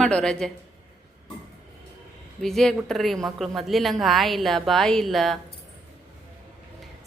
ಮಾಡೋ ರಜೆ? ಬಿಜಿ ಆಗಿಬಿಟ್ರಿ ಮಕ್ಕಳು ಮೊದ್ಲಿನ ಹಂಗೆ ಆ ಇಲ್ಲ, ಬಾಯಿ ಇಲ್ಲ.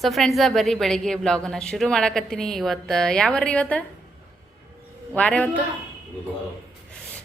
ಸೊ ಫ್ರೆಂಡ್ಸ ಬರೀ ಬೆಳಿಗ್ಗೆ ಬ್ಲಾಗನ್ನು ಶುರು ಮಾಡಕತ್ತೀನಿ ಇವತ್ತು. ಯಾವರ್ರಿ ಇವತ್ತು? ವಾರ ಇವತ್ತು?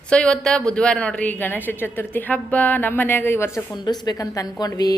ಸೊ ಇವತ್ತು ಬುಧವಾರ ನೋಡ್ರಿ, ಗಣೇಶ ಚತುರ್ಥಿ ಹಬ್ಬ. ನಮ್ಮ ಮನ್ಯಾಗ ಈ ವರ್ಷ ಕುಂಡಿಸ್ಬೇಕಂತ ಅನ್ಕೊಂಡ್ವಿ.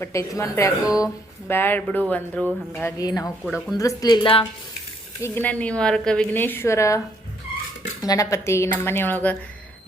ಬಟ್ ಯಜಮಾನ್ರು ಯಾಕೋ ಬ್ಯಾಡ್ ಬಿಡು ಅಂದರು. ಹಾಗಾಗಿ ನಾವು ಕೂಡ ಕುಂದ್ರಿಸ್ಲಿಲ್ಲ ವಿಘ್ನ ನಿವಾರಕ ವಿಘ್ನೇಶ್ವರ ಗಣಪತಿ ನಮ್ಮ ಮನೆಯೊಳಗೆ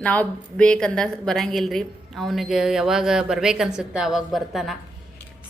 ನಾವು ಬೇಕಂದ ಬರಂಗಿಲ್ಲ ರೀ ಅವನಿಗೆ ಯಾವಾಗ ಬರ್ಬೇಕನ್ಸುತ್ತೆ ಅವಾಗ ಬರ್ತಾನೆ.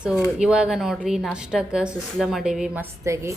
ಸೊ ಇವಾಗ ನೋಡ್ರಿ ನಾಷ್ಟಕ್ಕೆ ಸುಸ್ಲ ಮಾಡೀವಿ ಮಸ್ತಾಗಿ.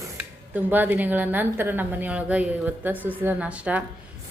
ತುಂಬ ದಿನಗಳ ನಂತರ ನಮ್ಮ ಮನೆಯೊಳಗೆ ಇವತ್ತು ಸುಸ್ಲ ನಾಷ್ಟ.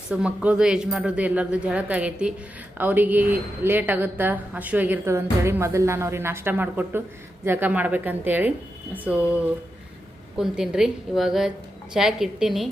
ಸೊ ಮಕ್ಕಳದು ಯಜಮಾನ್ರದ್ದು ಎಲ್ಲರದ್ದು ಜಳಕಾಗೈತಿ ಅವರಿಗೆ ಲೇಟ್ ಆಗುತ್ತಾ, ಹಶು ಆಗಿರ್ತದೆ ಅಂತೇಳಿ ಮೊದಲು ನಾನು ಅವ್ರಿಗೆ ನಾಷ್ಟ ಮಾಡಿಕೊಟ್ಟು ಜಳಕ ಮಾಡ್ಬೇಕಂತೇಳಿ. ಸೊ ಕುಂತೀನಿ ರೀ ಇವಾಗ ಚಾಕ್ ಇಟ್ಟಿನಿ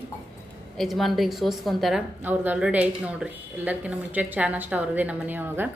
ಯಜಮಾನ್ರಿಗೆ ಸೋಸ್ಕೊಂತಾರ. ಅವ್ರದ್ದು ಆಲ್ರೆಡಿ ಐತೆ ನೋಡ್ರಿ. ಎಲ್ಲರ್ಕಿಂತ ಮುಂಚೆ ಚಾ ಅಷ್ಟ ಅವ್ರದ್ದೇ ನಮ್ಮ ಮನೆಯೊಳಗೆ.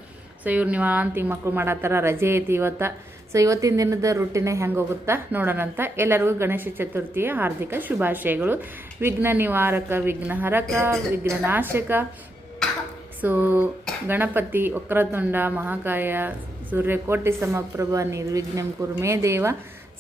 ಸೊ ಇವ್ರು ನಿವಾಂತಿ ಮಕ್ಕಳು ಮಾಡತ್ತಾರ ರಜೆ ಐತಿ ಇವತ್ತು. ಸೊ ಇವತ್ತಿನ ದಿನದ ರೊಟ್ಟಿನ ಹೆಂಗೆ ಹೋಗುತ್ತಾ ನೋಡೋಣಂತ ಎಲ್ಲರಿಗೂ ಗಣೇಶ ಚತುರ್ಥಿಯ ಹಾರ್ದಿಕ ಶುಭಾಶಯಗಳು. ವಿಘ್ನ ನಿವಾರಕ ವಿಘ್ನಹರಕ ವಿಘ್ನನಾಶಕ ಸೊ ಗಣಪತಿ, ವಕ್ರತುಂಡ, ಮಹಾಕಾಯ, ಸೂರ್ಯಕೋಟಿ ಸಮಪ್ರಭ, ನಿರ್ವಿಘ್ನಂ ಕುರ್ಮೇ ದೇವ.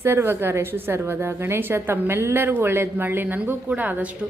ಸರ್ವಕಾರ್ಯಶು ಸರ್ವದ ಗಣೇಶ. ತಮ್ಮೆಲ್ಲರಿಗೂ ಒಳ್ಳೇದು ಮಾಡಲಿ. ನನಗೂ ಕೂಡ ಆದಷ್ಟು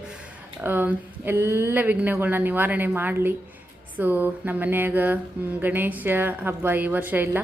ಎಲ್ಲ ವಿಘ್ನಗಳನ್ನ ನಿವಾರಣೆ ಮಾಡಲಿ. ಸೊ ನಮ್ಮ ಮನೆಯಾಗ ಗಣೇಶ ಹಬ್ಬ ಈ ವರ್ಷ ಇಲ್ಲ.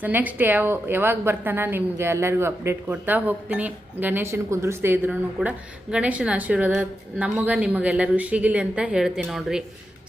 ಸೊ ನೆಕ್ಸ್ಟ್ ಯಾವ, ಯಾವಾಗ ಬರ್ತಾನ ನಿಮಗೆ ಎಲ್ಲರಿಗೂ ಅಪ್ಡೇಟ್ ಕೊಡ್ತಾ ಹೋಗ್ತೀನಿ. ಗಣೇಶನ ಕುಂದ್ರಿಸ್ದೇ ಇದ್ರೂ ಕೂಡ ಗಣೇಶನ ಆಶೀರ್ವಾದ ನಮಗೆ, ನಿಮಗೆಲ್ಲರಿಗೂ ಸಿಗಲಿ ಅಂತ ಹೇಳ್ತೀನಿ ನೋಡ್ರಿ.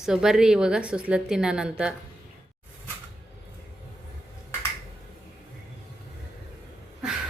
ಸೊ ಬರ್ರಿ ಇವಾಗ ಸುಸ್ಲತ್ತಿ ನಾನಂತ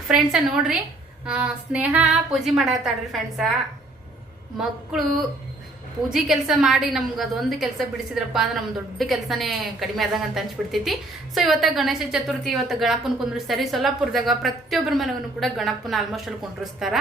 ಫ್ರೆಂಡ್ಸ ನೋಡ್ರಿ ಸ್ನೇಹ ಪೂಜೆ ಮಾಡತ್ತಾಳ್ರಿ ಫ್ರೆಂಡ್ಸ ಮಕ್ಕಳು ಪೂಜೆ ಕೆಲಸ ಮಾಡಿ ನಮ್ಗೆ ಅದೊಂದು ಕೆಲಸ ಬಿಡಿಸಿದ್ರಪ್ಪ ಅಂದ್ರೆ ನಮ್ಮ ದೊಡ್ಡ ಕೆಲಸನೇ ಕಡಿಮೆ ಆದಂಗೆ ಅಂತ ಅನ್ಸ್ಬಿಡ್ತೈತಿ. ಸೊ ಇವತ್ತ ಗಣೇಶ ಚತುರ್ಥಿ, ಇವತ್ತು ಗಣಪನ ಕುಂದ್ರಿಸ್ತಾರೆ. ಸೊಲ್ಲಾಪುರದಾಗ ಪ್ರತಿಯೊಬ್ಬರ ಮನೆಗೂ ಕೂಡ ಗಣಪನ ಆಲ್ಮೋಸ್ಟ್ ಅಲ್ಲಿ ಕುಂಡ್ರಿಸ್ತಾರ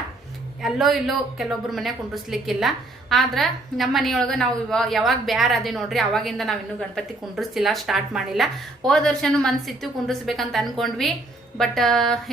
ಎಲ್ಲೋ ಇಲ್ಲೋ ಕೆಲವೊಬ್ರ ಮನೆ ಕುಂಡ್ರಿಸ್ಲಿಕ್ಕಿಲ್ಲ ಆದ್ರೆ ನಮ್ಮ ಮನೆಯೊಳಗೆ ನಾವು ಯಾವಾಗ ಬ್ಯಾರ ಅದೇ ನೋಡ್ರಿ, ಅವಾಗಿಂದ ನಾವು ಇನ್ನೂ ಗಣಪತಿ ಕುಂಡ್ರಿಸ್ತಿಲ್ಲ ಸ್ಟಾರ್ಟ್ ಮಾಡಿಲ್ಲ. ಹೋದ ವರ್ಷನೂ ಮನ್ಸಿತ್ತು ಕುಂಡ್ರಿಸ್ಬೇಕಂತ ಅನ್ಕೊಂಡ್ವಿ. ಬಟ್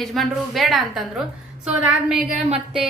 ಯಜಮಾನ್ರು ಬೇಡ ಅಂತಂದ್ರು. ಸೊ ಅದಾದ್ಮೇಲೆ ಮತ್ತೆ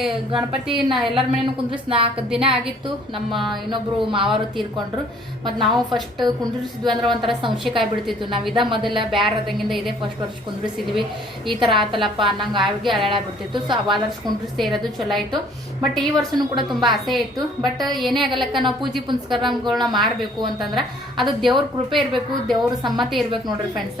ಗಣಪತಿನ ಎಲ್ಲರ ಮನೇನು ಕುಂದ್ರಿಸಿ ನಾಲ್ಕು ದಿನ ಆಗಿತ್ತು. ನಮ್ಮ ಇನ್ನೊಬ್ರು ಮಾವರು ತೀರ್ಕೊಂಡ್ರು. ಮತ್ತು ನಾವು ಫಸ್ಟ್ ಕುಂದ್ರಿಸಿದ್ವಿ ಅಂದ್ರೆ ಒಂಥರ ಸಂಶಯ ಬಿಡ್ತಿತ್ತು ನಾವು ಇದ ಮೊದಲ ಬ್ಯಾರ ಅದಂಗಿಂದ ಇದೇ ಫಸ್ಟ್ ವರ್ಷ ಕುಂದ್ರಿಸಿದ್ವಿ. ಈ ಥರ ಆತಲಪ್ಪ ಅನ್ನಂಗೆ ಆವಿಗೆ ಬಿಡ್ತಿತ್ತು ಸೊ ವರ್ಷ ಕುಂದ್ರಿಸ್ತಾ ಇರೋದು ಚಲೋ ಆಯಿತು. ಬಟ್ ಈ ವರ್ಷನೂ ಕೂಡ ತುಂಬ ಆಸೆ ಇತ್ತು. ಬಟ್ ಏನೇ ಆಗಲಕ್ಕ ನಾವು ಪೂಜೆ ಪುನಸ್ಕಾರಗಳನ್ನ ಮಾಡಬೇಕು ಅಂತಂದ್ರೆ ಅದು ದೇವ್ರ ಕೃಪೆ ಇರಬೇಕು, ದೇವ್ರ ಸಮ್ಮತಿ ಇರ್ಬೇಕು ನೋಡ್ರಿ ಫ್ರೆಂಡ್ಸ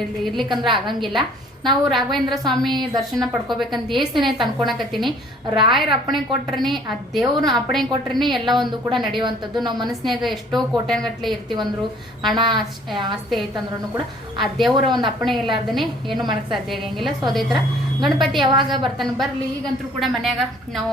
ಇರ್ಲಿ, ಇರ್ಲಿಕ್ಕಂದ್ರೆ ಆಗಂಗಿಲ್ಲ. ನಾವು ರಾಘವೇಂದ್ರ ಸ್ವಾಮಿ ದರ್ಶನ ಪಡ್ಕೋಬೇಕಂತ ಏಸ್ತೇನೆ ಅನ್ಕೊಳಕತ್ತೀನಿ ರಾಯರ ಅಪ್ಪಣೆ ಕೊಟ್ರನಿ, ಆ ದೇವ್ರ ಅಪ್ಪಣೆ ಕೊಟ್ರನಿ ಎಲ್ಲ ಒಂದು ಕೂಡ ನಡೆಯುವಂಥದ್ದು. ನಾವು ಮನಸ್ಸಿನಾಗ ಎಷ್ಟೋ ಕೋಟ್ಯಾನ್ಗಟ್ಲೆ ಇರ್ತೀವಂದ್ರು, ಹಣ ಆಸ್- ಆಸ್ತಿ ಐತಂದ್ರೂ ಕೂಡ ಆ ದೇವರ ಒಂದು ಅಪ್ಪಣೆ ಇಲ್ಲಾರ್ದೇ ಏನು ಮಾಡಕ್ ಸಾಧ್ಯ ಆಗಂಗಿಲ್ಲ. ಸೊ ಅದೇ ಥರ ಗಣಪತಿ ಯಾವಾಗ ಬರ್ತಾನೆ ಬರಲಿ ಈಗಂತೂ ಕೂಡ ಮನ್ಯಾಗ ನಾವು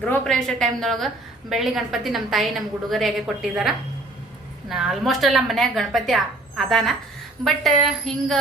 ಗೃಹ ಪ್ರವೇಶ ಟೈಮ್ದೊಳಗೆ ಬೆಳ್ಳಿ ಗಣಪತಿ ನಮ್ಮ ತಾಯಿ ನಮ್ಗೆ ಉಡುಗೊರೆಯಾಗೆ ಕೊಟ್ಟಿದ್ದಾರೆ ನಾ ಆಲ್ಮೋಸ್ಟ್ ಎಲ್ಲ ಮನ್ಯಾಗ ಗಣಪತಿ ಅದಾನ. ಬಟ್ ಹಿಂಗ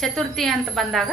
ಚತುರ್ಥಿ ಅಂತ ಬಂದಾಗ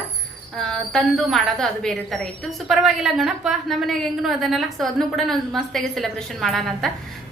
ಆ, ತಂದು ಮಾಡೋದು ಅದು ಬೇರೆ ಥರ ಇತ್ತು ಸೊ ಪರವಾಗಿಲ್ಲ ಗಣಪ ನಮ್ಮ ಮನೆಯಾಗ ಹೆಂಗೂ ಅದನ್ನಲ್ಲ ಸೊ ಅದನ್ನು ಕೂಡ ನಾವು ಮಸ್ತಾಗಿ ಸೆಲೆಬ್ರೇಷನ್ ಮಾಡೋಣ ಅಂತ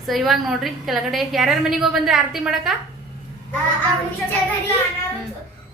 ಸೊ ಇವಾಗ ನೋಡ್ರಿ ಕೆಳಗಡೆ ಯಾರ್ಯಾರ ಮನೆಗೆ ಹೋಗಿ ಬಂದ್ರೆ ಆರತಿ ಮಾಡಕ आमच्या घरी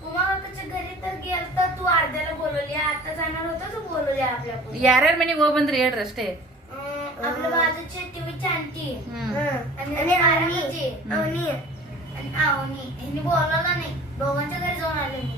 उमा काकाच्या घरी तर गेलं तर तू अर्ध्याला बोलवली आता जाणार होतं तू बोलवली आपल्या पुढे. ಯಾರ್ಯಾರ ಮನೆಗೆ ಹೋಗಿ ಬಂದ್ರಿ ಹೇಳ್ರಿ ಅಷ್ಟೇ अं, आपल्या बाजूची टीव्हीची आंटी हम्म. आणि बारावीची अवनी आणि आवनी ह्यांनी बोलवलं नाही दोघांच्या घरी जाऊन आले मी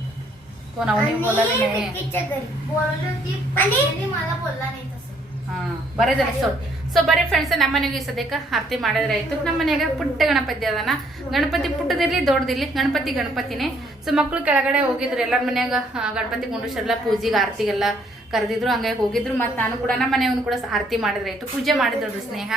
कोण ಅವನಿಗೆ बोलायला नाही विक्कीच्या घरी बोलवली होती पण त्यांनी मला बोलला नाही तसं ಹಾ ಬರೇ ಜನ ಸೊ ಸೊ ಬರೀ ಫ್ರೆಂಡ್ಸ್ ನಮ್ಮ ಮನೆಗೆ ಈ ಸದ್ಯಕ್ಕೆ ಆರತಿ ಮಾಡಿದ್ರೆ ಆಯ್ತು ನಮ್ಮ ಮನೆಯಾಗ ಪುಟ್ಟ ಗಣಪತಿ ಅದಾನ ಗಣಪತಿ ಪುಟ್ಟದಿರ್ಲಿ ದೊಡ್ಡದಿರ್ಲಿ ಗಣಪತಿ ಗಣಪತಿನೇ ಸೊ ಮಕ್ಳು ಕೆಳಗಡೆ ಹೋಗಿದ್ರು ಎಲ್ಲರ ಮನ್ಯಾಗ ಆ, ಗಣಪತಿ ಕುಂಡ್ರಿಸೆಲ್ಲ ಪೂಜೆಗೆ ಆರತಿಗೆಲ್ಲ ಕರೆದಿದ್ರು ಹಂಗಾಗಿ ಹೋಗಿದ್ರು ಮತ್ತು ನಾನು ಕೂಡ ನಮ್ಮ ಮನೆಯವನು ಕೂಡ ಆರತಿ ಮಾಡಿದ್ರೆ ಆಯ್ತು ಪೂಜೆ ಮಾಡಿದ್ರು ಸ್ನೇಹ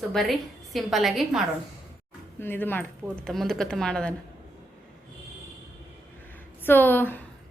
ಸೊ ಬರ್ರಿ ಸಿಂಪಲ್ ಆಗಿ ಮಾಡೋಣ ಹ್ಮ್, ಇದು ಮಾಡಿ ಪೂರ್ತ ಮುಂದಕ್ಕತ್ತ ಮಾಡೋದನ್ನ ಸೊ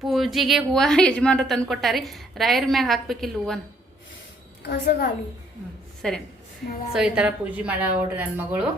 ಪೂಜೆಗೆ ಹೂವು ಯಜಮಾನ್ರು ತಂದು ಕೊಟ್ಟಾರಿ. ರಾಯರ ಮ್ಯಾಗ ಹಾಕ್ಬೇಕಿಲ್ಲ ಹೂವನ. ಕಸಗಾಲು. ಸರಿ. ಸೊ ಈ ಥರ ಪೂಜೆ ಮಾಡೋಡ್ರಿ ನನ್ನ ಮಗಳು.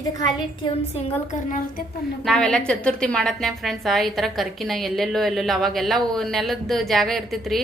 ಇದು ಖಾಲಿ ಸಿಂಗಲ್ ಕರ್ನಾಟಕ ನಾವೆಲ್ಲ ಚತುರ್ಥಿ ಮಾಡತ್ನ್ಯಾಗ ಫ್ರೆಂಡ್ಸ್ ಈ ಥರ ಕರ್ಕಿನ ಎಲ್ಲೆಲ್ಲೋ ಎಲ್ಲೆಲ್ಲೋ ಅವಾಗೆಲ್ಲ ನೆಲದ ಜಾಗ ಇರ್ತಿತ್ರಿ.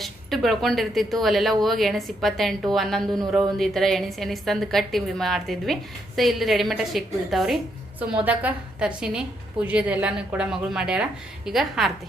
ಎಷ್ಟು ಬೆಳ್ಕೊಂಡಿರ್ತಿತ್ತು ಅಲ್ಲೆಲ್ಲ ಹೋಗಿ ಎಣಿಸಿ ಇಪ್ಪತ್ತೆಂಟು ಹನ್ನೊಂದು ನೂರ ಒಂದು ಈ ಥರ ಎಣಿಸಿ ಎಣಿಸ್ತಂದು ಕಟ್ಟಿ ಮಾಡ್ತಿದ್ವಿ. ಸೊ ಇಲ್ಲಿ ರೆಡಿಮೇಡಾಗಿ ಸಿಕ್ಬಿಡ್ತಾವ್ರಿ. ಸೊ ಮೋದಕ ತರ್ಸಿನಿ ಪೂಜೆದೆಲ್ಲನೂ ಕೂಡ ಮಗಳು ಮಾಡ್ಯಾರ ಈಗ ಆರತಿ.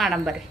ಮಾಡಂಬರ್ರಿ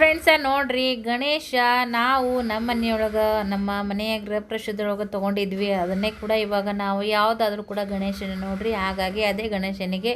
ಫ್ರೆಂಡ್ಸ ನೋಡ್ರಿ, ಗಣೇಶ, ನಾವು ನಮ್ಮ ಮನೆಯೊಳಗೆ ನಮ್ಮ ಮನೆಯ ಗೃಹ ಪ್ರವೇಶದೊಳಗೆ ತೊಗೊಂಡಿದ್ವಿ. ಅದನ್ನೇ ಕೂಡ ಇವಾಗ ನಾವು ಯಾವುದಾದ್ರೂ ಕೂಡ ಗಣೇಶನ ನೋಡ್ರಿ. ಹಾಗಾಗಿ ಅದೇ ಗಣೇಶನಿಗೆ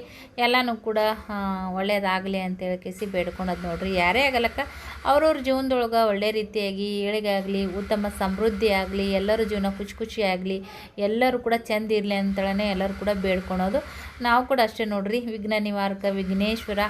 ಎಲ್ಲನೂ ಕೂಡ ಒಳ್ಳೆಯದಾಗಲಿ ಅಂತ ಹೇಳಿ ಕೇಸಿ ಬೇಡ್ಕೊಳೋದು ನೋಡ್ರಿ. ಯಾರೇ ಆಗಲಕ್ಕ, ಅವ್ರವ್ರ ಜೀವನದೊಳಗೆ ಒಳ್ಳೆ ರೀತಿಯಾಗಿ ಏಳಿಗೆ ಉತ್ತಮ ಸಮೃದ್ಧಿ ಆಗಲಿ, ಎಲ್ಲರ ಜೀವನ ಖುಷಿ ಖುಷಿ ಆಗಲಿ, ಎಲ್ಲರೂ ಕೂಡ ಚೆಂದ ಇರಲಿ ಅಂತೇಳಿ ಎಲ್ಲರೂ ಕೂಡ ಬೇಡ್ಕೊಳೋದು. ನಾವು ಕೂಡ ಅಷ್ಟೇ ನೋಡ್ರಿ. ವಿಘ್ನ ನಿವಾರಕ ವಿಘ್ನೇಶ್ವರ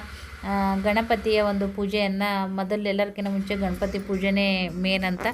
ಗಣಪತಿಯ ಒಂದು ಪೂಜೆಯನ್ನು ಮೊದಲು ಎಲ್ಲರಿಗಿಂತ ಮುಂಚೆ ಗಣಪತಿ ಪೂಜೆನೇ ಮೇನ್ ಅಂತ.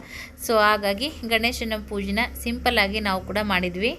ಸೊ ಹಾಗಾಗಿ ಗಣೇಶನ ಪೂಜೆನ ಸಿಂಪಲ್ಲಾಗಿ ನಾವು ಕೂಡ ಮಾಡಿದ್ವಿ.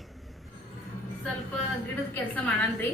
ಸ್ವಲ್ಪ ಗಿಡದ ಕೆಲಸ ಮಾಡನ್ರಿ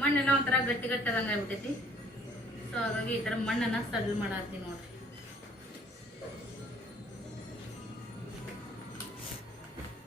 ಮಣ್ಣೆಲ್ಲ ಒಂಥರ ಗಟ್ಟಿ ಗಟ್ಟದಂಗೆ ಆಗ್ಬಿಟ್ಟೈತಿ ಸೊ ಹಾಗಾಗಿ ಈ ಥರ ಮಣ್ಣನ್ನು ಸಡ್ಲ್ ಮಾಡತ್ತೀನಿ ನೋಡ್ರಿ.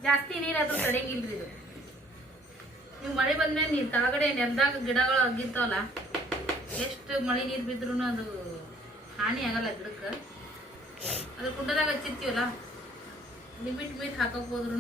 ಜಾಸ್ತಿ ನೀರಾದ್ರೂ ತಡೆಗಿಲ್ರಿ ಇದು. ನೀವು ಮಳೆ ಬಂದ್ಮೇಲೆ ನೀರು ತಳಗಡೆ ನೆಲದಾಗ ಗಿಡಗಳು ಆಗಿರ್ತಾವಲ್ಲ ಎಷ್ಟು ಮಳೆ ನೀರು ಬಿದ್ರೂ ಅದು ಹಾನಿ ಆಗಲ್ಲ ಗಿಡಕ್ಕೆ. ಅದ್ರ ಕುಂಡದಾಗ ಹಚ್ಚಿರ್ತೀವಲ್ಲ, ಲಿಮಿಟ್ ಮೀಟ್ ಹಾಕಕ್ಕೆ ಹೋದ್ರೂ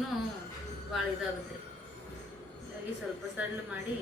ಭಾಳ ಇದಾಗುತ್ತೆ. ಹಾಗಾಗಿ ಸ್ವಲ್ಪ ಸಣ್ಣ ಮಾಡಿ.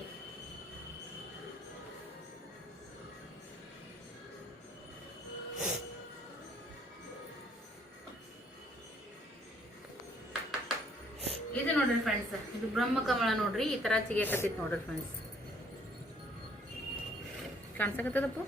ಇದು ನೋಡ್ರಿ ಫ್ರೆಂಡ್ಸ್ ಇದು ಬ್ರಹ್ಮ ಕಮಲ ನೋಡ್ರಿ, ಈ ತರ ಚಿಗಿಯಕತ್ತಿತ್ತು ನೋಡ್ರಿ ಫ್ರೆಂಡ್ಸ್ ಕಾಣಿಸಕತ್ತದಪ್ಪ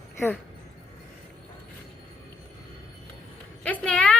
ए स्नेहा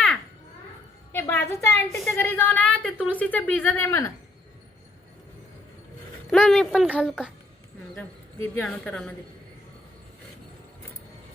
हे बाजूच्या आंटीच्या घरी जाऊ ना ते तुळशीचं बीज दे म्हण मम्मी पण घालू का ದಿದ್ದಿ ಅಣುತ್ತಾರ ಅನ್ನೋದಿ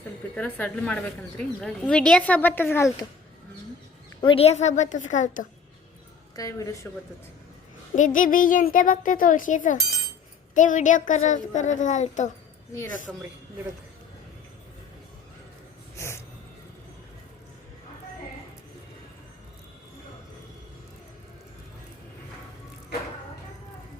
ಸ್ವಲ್ಪ ಈ ಥರ ಸಡ್ಲ್ ಮಾಡ್ಬೇಕಂತ್ರಿ ಹಿಂಗಾಗಿ व्हिडिओ सोबतच घालतो व्हिडिओ सोबतच घालतो काय व्हिडिओ सोबतच दीदी बीज आणि ते बघते तुळशीचं ते व्हिडिओ करत करत घालतो ನೀರು ಹಾಕಂಬ್ರಿ ಗಿಡಕ್ಕೆ.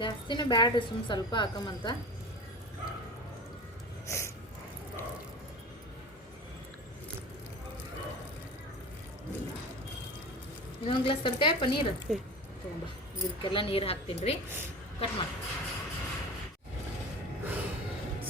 ಜಾಸ್ತಿನೇ ಬ್ಯಾಡ್ರಿ ಸುಮ್ ಸ್ವಲ್ಪ ಹಾಕಮಂತ ಇನ್ನೊಂದು ಗ್ಲಾಸ್ ತರ್ತೀಯ ಪನ್ನೀರ್ ತುಂಬ ಇದಕ್ಕೆಲ್ಲ ನೀರು ಹಾಕ್ತೀನಿ ರೀ. ಕಟ್ ಮಾಡಿ.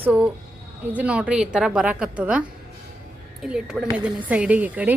ಸೊ ಇದು ನೋಡ್ರಿ ಈ ಥರ ಬರಾಕತ್ತದ. ಇಲ್ಲಿ ಇಟ್ಬಿಡಮಿದ್ದೀನಿ ಸೈಡಿಗೆ ಈ ಕಡೆ.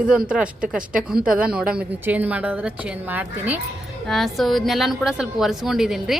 ಇದೊಂಥರ ಅಷ್ಟಕ್ಕಷ್ಟೇ ಕುಂತದ. ನೋಡಮ್ ಇದನ್ನ ಚೇಂಜ್ ಮಾಡೋದ್ರೆ ಚೇಂಜ್ ಮಾಡ್ತೀನಿ. ಸೊ ಇದನ್ನೆಲ್ಲನೂ ಕೂಡ ಸ್ವಲ್ಪ ಒರೆಸ್ಕೊಂಡಿದ್ದೀನಿ ರೀ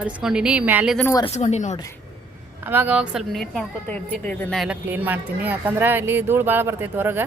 ಒರೆಸ್ಕೊಂಡಿನಿ, ಮ್ಯಾಲಿದನ್ನು ಒರೆಸ್ಕೊಂಡು ನೋಡಿರಿ. ಅವಾಗ ಅವಾಗ ಸ್ವಲ್ಪ ನೀಟ್ ಮಾಡ್ಕೊತ ಇರ್ತೀನಿ ರೀ ಇದನ್ನೆಲ್ಲ ಕ್ಲೀನ್ ಮಾಡ್ತೀನಿ. ಯಾಕಂದ್ರೆ ಇಲ್ಲಿ ಧೂಳು ಭಾಳ ಬರ್ತೈತೆ ಹೊರಗೆ.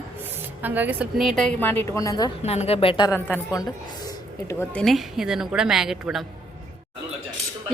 ಹಾಗಾಗಿ ಸ್ವಲ್ಪ ನೀಟಾಗಿ ಮಾಡಿ ಇಟ್ಕೊಂಡ್ರೆ ನನಗೆ ಬೆಟರ್ ಅಂತ ಅಂದ್ಕೊಂಡು ಇಟ್ಕೊತೀನಿ. ಇದನ್ನು ಕೂಡ ಮ್ಯಾಗ ಇಟ್ಬಿಡಮ್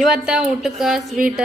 ಇವತ್ತ ಊಟಕ್ಕೆ ಸ್ವೀಟ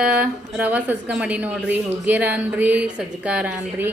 ರವಾ ಸಜ್ಕ ಮಾಡಿ ನೋಡ್ರಿ, ಹುಗ್ಗೇರ ಅನ್ರಿ, ಸಜ್ಕಾರ ಅನ್ರಿ.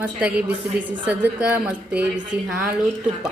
ಮಸ್ತಾಗಿ ಬಿಸಿ ಬಿಸಿ ಸಜ್ಕ ಮತ್ತೆ ಬಿಸಿ ಹಾಲು, ತುಪ್ಪ.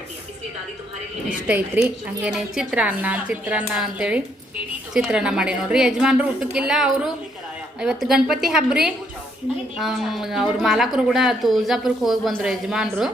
ಇಷ್ಟ ಐತ್ರಿ. ಹಂಗೇನೆ ಚಿತ್ರಾನ್ನ ಚಿತ್ರಾನ್ನ ಅಂತೇಳಿ ಚಿತ್ರಾನ್ನ ಮಾಡಿ ನೋಡ್ರಿ. ಯಜಮಾನ್ರು ಊಟಕ್ಕಿಲ್ಲ ಅವರು. ಇವತ್ತು ಗಣಪತಿ ಹಬ್ಬ ರೀ ಅವ್ರ ಮಾಲಕರು ಕೂಡ ತುಳಜಾಪುರಕ್ಕೆ ಹೋಗಿ ಬಂದರು ಯಜಮಾನ್ರು.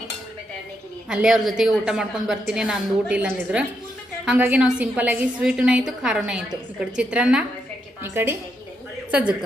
ಅಲ್ಲೇ ಅವ್ರ ಜೊತೆಗೆ ಊಟ ಮಾಡ್ಕೊಂಡು ಬರ್ತೀನಿ, ನಂದು ಊಟ ಇಲ್ಲ ಅಂದಿದ್ರು ಹಾಗಾಗಿ ನಾವು ಸಿಂಪಲಾಗಿ ಸ್ವೀಟೂ ಆಯಿತು, ಖಾರನೂ ಆಯಿತು. ಈ ಕಡೆ ಚಿತ್ರಾನ್ನ, ಈ ಕಡೆ ಸಜ್ಜಕ.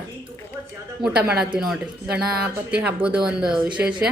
ಊಟ ಮಾಡತ್ತೀವಿ ನೋಡ್ರಿ. ಗಣಪತಿ ಹಬ್ಬದ ಒಂದು ವಿಶೇಷ.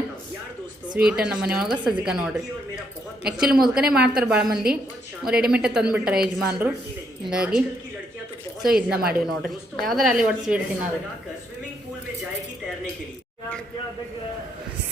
ಸ್ವೀಟ್ ನಮ್ಮ ಮನೆಯೊಳಗೆ ಸಜ್ಜಕ ನೋಡ್ರಿ. ಆ್ಯಕ್ಚುಲಿ ಮುದ್ಕನೇ ಮಾಡ್ತಾರೆ ಭಾಳ ಮಂದಿ. ರೆಡಿಮೇಡ್ ತಂದುಬಿಟ್ರೆ ಯಜಮಾನ್ರು. ಹಿಂಗಾಗಿ ಸೊ ಇದನ್ನ ಮಾಡೀವಿ ನೋಡ್ರಿ. ಯಾವ್ದಾರ ಅಲ್ಲಿ ಒಟ್ಟು ಸ್ವೀಟ್ ತಿನ್ನೋದು.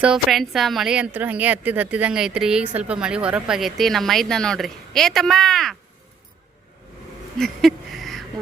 ಸೊ ಫ್ರೆಂಡ್ಸ ಮಳೆ ಅಂತೂ ಹಾಗೆ ಹತ್ತಿದ ಹತ್ತಿದಂಗೆ ಐತ್ರಿ. ಈಗ ಸ್ವಲ್ಪ ಮಳೆ ಹೊರಪಾಗೈತಿ. ನಮ್ಮ ಮೈದ್ನ ನೋಡ್ರಿ. ಏ ತಮ್ಮ!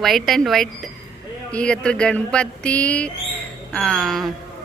ವೈಟ್ ಆ್ಯಂಡ್ ವೈಟ್ ಈಗತ್ರ ಗಣಪತಿ ಆ,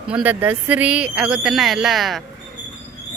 ಮುಂದೆ ದಸರಿ ಆಗುತ್ತನ ಎಲ್ಲ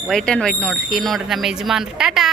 ವೈಟ್ ಆ್ಯಂಡ್ ವೈಟ್ ನೋಡ್ರಿ. ಈಗ ನೋಡ್ರಿ ನಮ್ಮ ಯಜಮಾನ್ರು. ಟಾಟಾ!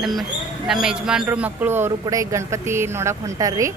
ನಮ್ಮ ನಮ್ಮ ಯಜಮಾನ್ರು ಮಕ್ಕಳು ಅವರು ಕೂಡ ಈಗ ಗಣಪತಿ ನೋಡಕ್ಕೆ ಹೊಂಟಾರ್ರಿ.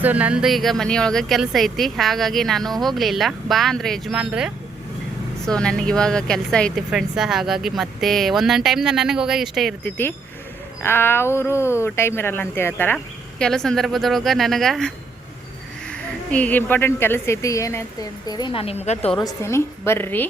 ಸೊ ನಂದು ಈಗ ಮನೆಯೊಳಗೆ ಕೆಲಸ ಐತಿ. ಹಾಗಾಗಿ ನಾನು ಹೋಗಲಿಲ್ಲ. ಬಾ ಅಂದ್ರೆ ಯಜಮಾನ್ರೆ. ಸೊ ನನಗೆ ಇವಾಗ ಕೆಲಸ ಐತಿ ಫ್ರೆಂಡ್ಸ ಹಾಗಾಗಿ ಮತ್ತೆ ಒಂದೊಂದು ಟೈಮ್ನ ನನಗೆ ಹೋಗೋ ಇಷ್ಟ ಇರ್ತೈತಿ. ಅವರು ಟೈಮ್ ಇರಲ್ಲ ಅಂತ ಹೇಳ್ತಾರೆ. ಕೆಲವು ಸಂದರ್ಭದೊಳಗೆ ನನಗೆ ಈಗ ಇಂಪಾರ್ಟೆಂಟ್ ಕೆಲಸ ಐತಿ. ಏನೈತೆ ಅಂತೇಳಿ ನಾನು ನಿಮ್ಗೆ ತೋರಿಸ್ತೀನಿ. ಬರ್ರಿ.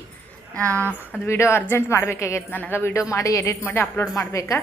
ಅದು ವಿಡಿಯೋ ಅರ್ಜೆಂಟ್ ಮಾಡಬೇಕಾಗೈತೆ ನನಗೆ. ವಿಡಿಯೋ ಮಾಡಿ ಎಡಿಟ್ ಮಾಡಿ ಅಪ್ಲೋಡ್ ಮಾಡಬೇಕಾ.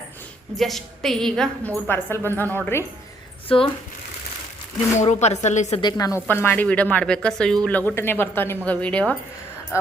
ಜಸ್ಟ್ ಈಗ ಮೂರು ಪಾರ್ಸಲ್ ಬಂದವು ನೋಡ್ರಿ. ಸೊ ನೀವು ಮೂರು ಪಾರ್ಸಲ್ ಸದ್ಯಕ್ಕೆ ನಾನು ಓಪನ್ ಮಾಡಿ ವೀಡಿಯೋ ಮಾಡಬೇಕು. ಸೊ ಇವು ಲಗುಟನೇ ಬರ್ತಾವೆ ನಿಮ್ಗೆ ವೀಡಿಯೋ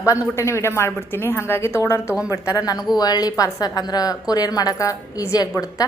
ಬಂದ್ಬಿಟ್ಟೇ ವೀಡಿಯೋ ಮಾಡಿಬಿಡ್ತೀನಿ. ಹಾಗಾಗಿ ತೋಡೋರು ತೊಗೊಂಡ್ಬಿಡ್ತಾರೆ. ನನಗೂ ಒಳ್ಳೆ ಪಾರ್ಸಲ್ ಅಂದ್ರೆ ಕೊರಿಯರ್ ಮಾಡೋಕೆ ಈಸಿ ಆಗಿಬಿಡುತ್ತೆ.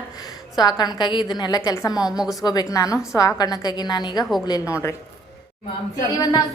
ಸೊ ಆ ಕಾರಣಕ್ಕಾಗಿ ಇದನ್ನೆಲ್ಲ ಕೆಲಸ ಮುಗಿಸ್ಕೋಬೇಕು ನಾನು. ಸೊ ಆ ಕಾರಣಕ್ಕಾಗಿ ನಾನೀಗ ಹೋಗ್ಲಿಲ್ಲ ನೋಡ್ರಿ.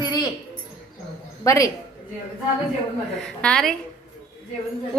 ಸೀರಿ ಬರ್ರಿ. ಹಾಂ ರೀ.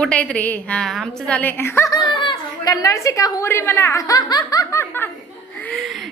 ಊಟ ಐತ್ರಿ. ಹಾಂ ಹಂಸದಾಲೆ ಕನ್ನಡ ಸಿಕ್ಕ ಹೂರಿ ಮಲ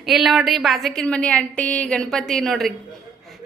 ಇಲ್ಲಿ ನೋಡ್ರಿ बाजूकीन मनी आंटी गणपती ನೋಡ್ರಿ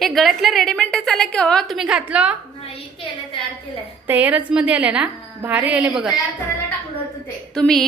हे गळ्यातलं रेडीमेड चालले हो तुम्ही घातलो नाही केलं तयार केलंय तयारच मध्ये आले ना भारी आले बघा तयार करायला टाकलं होतं ते तुम्ही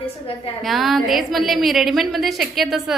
ते सगळं हा तेच म्हणले मी रेडीमेड मध्ये शक्य तस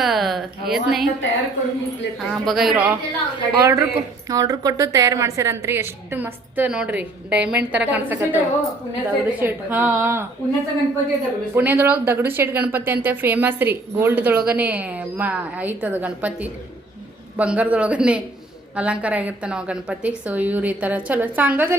येत नाही ಹಾ ಬಗ ಇವ್ರು ಆರ್ಡ್ರ್ ಆರ್ಡ್ರ್ ಕೊಟ್ಟು ತಯಾರು ಮಾಡ್ಸ್ಯಾರಂತ್ರಿ ಎಷ್ಟು ಮಸ್ತ್ ನೋಡ್ರಿ ಡೈಮಂಡ್ ತರ ಕಾಣಿಸಕತ್ತ. ದगडू ಹಾ ಪುಣ್ಯದೊಳಗೆ ದಗಡು ಶೇಟ್ ಗಣಪತಿ ಅಂತ ಫೇಮಸ್ ರೀ ಗೋಲ್ಡ್ದೊಳಗನೆ ಐತದ ಗಣಪತಿ. ಬಂಗಾರದೊಳಗನೆ ಅಲಂಕಾರ ಆಗಿರ್ತಾನ ಗಣಪತಿ ಸೊ ಇವ್ರಿ ಈ ತರ ಚಲೋ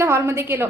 ಹಾಲ್ मध्ये केलं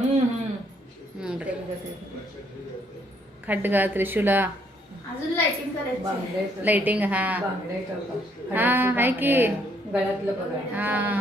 ಖಡ್ಗ ತ್ರಿಶೂಲ. ಲೈಟಿಂಗ್ ಹಾ. ಹಾ ಹಾಕಿ ಹಾಂ.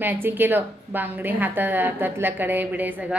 ಮ್ಯಾಚಿಂಗ್ ಕಿಲೋ ಬಂಗಡಿ ಹಾತ ತತ್ಲ ಕಡೆ ಬಿಡೆ ಸಗಳ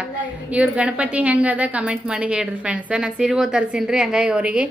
ಇವ್ರ ಗಣಪತಿ ಹೆಂಗದ ಕಮೆಂಟ್ ಮಾಡಿ ಹೇಳ್ರಿ ಫ್ರೆಂಡ್ಸ್ ನಾನು ಸಿರಿಗೋ ತರ್ಸಿನ್ರಿ ಹಂಗಾಗಿ ಅವರಿಗೆ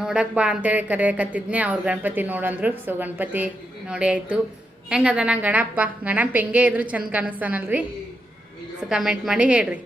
ನೋಡಕ್ಕೆ ಬಾ ಅಂತೇಳಿ ಕರೆಯಕತ್ತಿದ್ನಿ. ಅವ್ರ ಗಣಪತಿ ನೋಡಂದ್ರು. ಸೊ ಗಣಪತಿ ನೋಡಿ ಆಯಿತು. ಹೆಂಗದ ನಾ ಗಣಪ್ಪ? ಗಣಪ ಹೆಂಗೆ ಇದ್ರು ಚಂದ ಕಾಣಿಸ್ತಾನಲ್ರಿ? ಸೊ ಕಮೆಂಟ್ ಮಾಡಿ ಹೇಳ್ರಿ.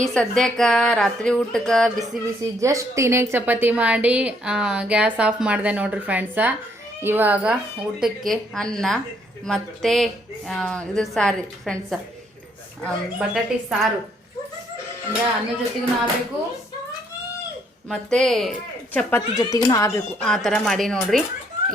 ಈ ಸದ್ಯಕ್ಕೆ ರಾತ್ರಿ ಊಟಕ್ಕೆ ಬಿಸಿ ಬಿಸಿ ಜಸ್ಟ್ ಟೀನೇಗ್ ಚಪಾತಿ ಮಾಡಿ ಗ್ಯಾಸ್ ಆಫ್ ಮಾಡಿದೆ ನೋಡ್ರಿ ಫ್ರೆಂಡ್ಸ ಇವಾಗ ಊಟಕ್ಕೆ ಅನ್ನ ಮತ್ತೆ ಇದು ಸಾರಿ ಫ್ರೆಂಡ್ಸ ಬಟಾಟಿ ಸಾರು. ಅಂದರೆ ಅನ್ನ ಜೊತೆಗೂ ಆಗಬೇಕು ಮತ್ತು ಚಪಾತಿ ಜೊತೆಗೂ ಆಗಬೇಕು ಆ ಥರ ಮಾಡಿ ನೋಡ್ರಿ.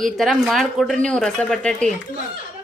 ಈ ಥರ ಮಾಡಿಕೊಡ್ರಿ ನೀವು ರಸ ಬಟಾಟಿ.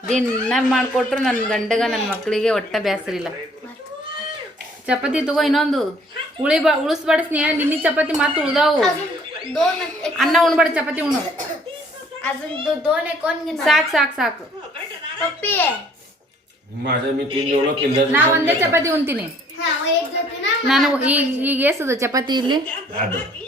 ದಿನ ಮಾಡಿಕೊಟ್ರು ನನ್ನ ಗಂಡಗ ನನ್ನ ಮಕ್ಕಳಿಗೆ ಒಟ್ಟ ಬೇಸರಿಲ್ಲ ಚಪಾತಿ ತಗೋ ಇನ್ನೊಂದು. ಉಳಿ ಬಾ ಉಳಿಸ್ಬಾಡ ಸ್ನೇಹ ನಿನ್ನ ಚಪಾತಿ ಮತ್ತೆ ಉಳ್ದಾವು. ಅನ್ನ ಉಣ್ಬಾಡ ಚಪಾತಿ ಉಣ್ಣು. ಸಾಕು ಸಾಕು ಸಾಕು. ನಾ ಒಂದೇ ಚಪಾತಿ ಉಣ್ತೀನಿ. ನಾನು ಈಗ ಈಗ ಏಸದು ಚಪಾತಿ ಇಲ್ಲಿ?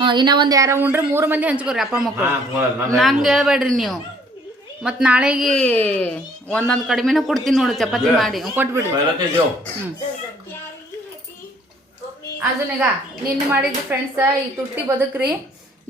ಹಾಂ ಇನ್ನ ಒಂದು ಯಾರೋ ಉಂಡ್ರೆ ಮೂರು ಮಂದಿ ಹಂಚ್ಕೋರಿ ಅಪ್ಪ ಮಕ್ಕಳು ನಂಗೆ ಹೇಳ್ಬೇಡ್ರಿ ನೀವು. ಮತ್ತು ನಾಳೆಗೆ ಒಂದೊಂದು ಕಡಿಮೆನೂ ಕೊಡ್ತೀನಿ ನೋಡು ಚಪಾತಿ ಮಾಡಿ. ಕೊಟ್ಬಿಡ್ರಿ ಹ್ಞೂ ಅದನ್ನೀಗ ನಿನ್ನ ಮಾಡಿದ್ದು ಫ್ರೆಂಡ್ಸ ಈ ತುಟ್ಟಿ ಬದುಕ್ರಿ.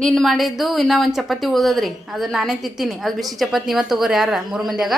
ನಿನ್ನ ಮಾಡಿದ್ದು ಇನ್ನೂ ಒಂದು ಚಪಾತಿ ಉಳ್ದದ್ರಿ. ಅದು ನಾನೇ ತಿತ್ತೀನಿ ಅದು ಬಿಸಿ ಚಪಾತಿ ಇವತ್ತು ತಗೋರಿ ಯಾರ ಮೂರು ಮಂದಿಯಾಗ.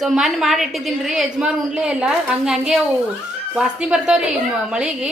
ಸೊ ಮನೆ ಮಾಡಿಟ್ಟಿದ್ದೀನಿ ರೀ ಯಜಮಾನ್ ಉಂಡ್ಲೇ ಇಲ್ಲ. ಹಂಗೆ ಹಂಗೆ ವಾಸನೆ ಬರ್ತಾವ್ರಿ ಮಳಿಗೆ.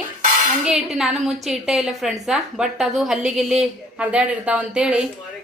ಹಂಗೆ ಇಟ್ಟು ನಾನು ಮುಚ್ಚಿ ಇಟ್ಟೇ ಇಲ್ಲ ಫ್ರೆಂಡ್ಸ ಬಟ್ ಅದು ಹಲ್ಲಿಗಿಲ್ಲಿ ಹರಿದಾಡಿರ್ತಾವ ಅಂತೇಳಿ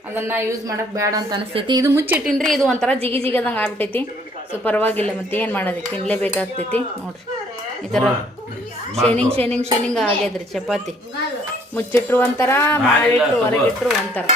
ಅದನ್ನು ಯೂಸ್ ಮಾಡೋಕೆ ಬೇಡ ಅಂತ ಅನಿಸ್ತೈತಿ. ಇದು ಮುಚ್ಚಿಟ್ಟಿನ್ರಿ ಇದು ಒಂಥರ ಜಿಗಿ ಜಿಗದಂಗೆ ಆಗ್ಬಿಟ್ಟೈತಿ. ಸೊ ಪರವಾಗಿಲ್ಲ ಮತ್ತೆ ಏನು ಮಾಡೋದು ತಿನ್ಲೇಬೇಕಾಗ್ತೈತಿ ನೋಡ್ರಿ. ಈ ಥರ ಶೈನಿಂಗ್ ಶೈನಿಂಗ್ ಶೈನಿಂಗ್ ಆಗ್ಯದ್ರಿ ಚಪಾತಿ. ಮುಚ್ಚಿಟ್ರು ಒಂಥರ ಮಾಡಿಟ್ರು ಹೊರಗಿಟ್ರು ಒಂಥರ.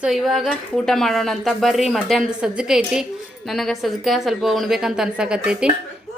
ಸೊ ಇವಾಗ ಊಟ ಮಾಡೋಣ ಅಂತ ಬರ್ರಿ. ಮಧ್ಯಾಹ್ನದ ಸಜ್ಜಕ ಐತಿ. ನನಗೆ ಸಜ್ಜಕ ಸ್ವಲ್ಪ ಉಣ್ಬೇಕಂತ ಅನ್ಸಕತ್ತೈತಿ.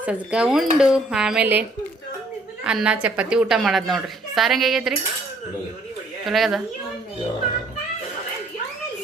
ಸಜ್ಜಕ ಉಂಡು. ಆಮೇಲೆ ಅನ್ನ ಚಪಾತಿ ಊಟ ಮಾಡೋದು ನೋಡ್ರಿ. ಸಾರ್ ಹೆಂಗೆ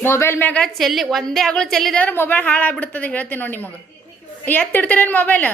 ಮೊಬೈಲ್ ಮ್ಯಾಗ ಚೆಲ್ಲಿ ಒಂದೇ ಆಗಲು ಚೆಲ್ಲಿದೆ ಅಂದ್ರೆ ಮೊಬೈಲ್ ಹಾಳಾಗ್ಬಿಡ್ತದೆ ಹೇಳ್ತೀನಿ ನೋಡಿ ನಿಮಗೆ. ಎತ್ತಿಡ್ತೀರೇನು ಮೊಬೈಲ್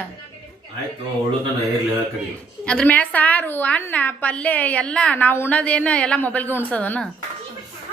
ಅದ್ರ ಮ್ಯಾಗ ಸಾರು ಅನ್ನ ಪಲ್ಯ ಎಲ್ಲ ನಾವು ಉಣೋದೇನು ಎಲ್ಲ ಮೊಬೈಲ್ಗೆ ಉಣ್ಸೋದನ?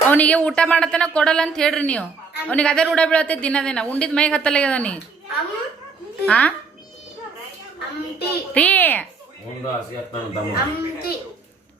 ಅವನಿಗೆ ಊಟ ಮಾಡತನ ಕೊಡಲ್ಲ ಅಂತ ಹೇಳ್ರಿ ನೀವು. ಅವನಿಗೆ ಅದೇ ರೂಢ ಬೀಳತ್ತೆ ದಿನ ದಿನ. ಉಂಡಿದ ಮೈಗೆ ಹತ್ತಲಾಗ್ಯದ ನೀ? ಹಾಂ ರೀ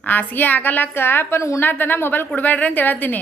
ಹಾಸಿಗೆ ಆಗಲ್ಲಕ್ಕ ಪನ್ ಉಣ್ಣತನ ಮೊಬೈಲ್ ಕೊಡ್ಬೇಡ್ರಿ ಅಂತ ಹೇಳತ್ತೀನಿ.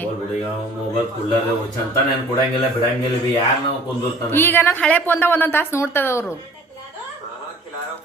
ಈಗ ನನ್ನ ಹಳೆ ಪೋನ್ ಒಂದೊಂದ್ ತಾಸ್ ನೋಡ್ತದ ಅವ್ರು.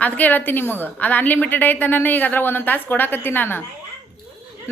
ಅದಕ್ಕೆ ಹೇಳತ್ತೀನಿ ನಿಮಗ ಅದು ಅನ್ಲಿಮಿಟೆಡ್ ಐತೆ ನಾನು ಈಗ ಅದ್ರ ಒಂದೊಂದ್ ತಾಸ್ ಕೊಡಕತ್ತೀನಿ ನಾನು.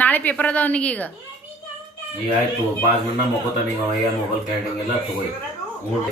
ನಾಳೆ ಪೇಪರ್ ಅದ ಅವನಿಗೆ ಈಗ. ಈಗ ಆಯ್ತು ಬಾಜ್ ಮಣ್ಣ ಮಕ್ಕೋತಾನೆ ಈಗ ಮೊಬೈಲ್ ಕ್ಯಾಂಡಿಂಗ್ ಎಲ್ಲ ತಗೋಯ್ ಮೂರು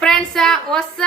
ಫ್ರೆಂಡ್ಸ್ ಹೊಸ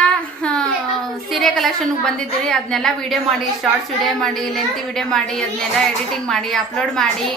ಸೀರೆ ಕಲೆಕ್ಷನ್ ಬಂದಿದ್ದೀರಿ. ಅದನ್ನೆಲ್ಲ ವಿಡಿಯೋ ಮಾಡಿ ಶಾರ್ಟ್ಸ್ ವಿಡಿಯೋ ಮಾಡಿ ಲೆಂತಿ ವಿಡಿಯೋ ಮಾಡಿ, ಅದನ್ನೆಲ್ಲ ಎಡಿಟಿಂಗ್ ಮಾಡಿ ಅಪ್ಲೋಡ್ ಮಾಡಿ.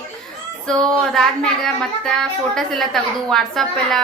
ಸೊ ಅದಾದ್ಮ್ಯಾಗ ಮತ್ತು ಫೋಟೋಸ್ ಎಲ್ಲ ತೆಗೆದು ವಾಟ್ಸಪ್ ಎಲ್ಲ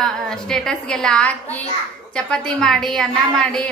ಸ್ಟೇಟಸ್ಗೆಲ್ಲ ಹಾಕಿ, ಚಪಾತಿ ಮಾಡಿ, ಅನ್ನ ಮಾಡಿ,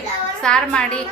ಸಾರು ಮಾಡಿ.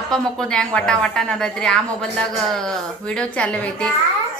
ಅಪ್ಪ ಮಕ್ಕಳದ್ದು ಹೆಂಗೆ ವಟ ವಟ ನಡೈತ್ರಿ ಆ ಮೊಬೈಲ್ದಾಗ ವಿಡಿಯೋ ಐತಿ.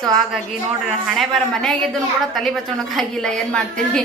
ಸೊ ಹಾಗಾಗಿ ನೋಡ್ರಿ ಹಣೆ ಬರ ಮನೆಯಾಗಿದ್ದು ಕೂಡ ತಲೆ ಬಚ್ಚೋಣಕ್ಕಾಗಿಲ್ಲ ಏನು ಮಾಡ್ತೀನಿ?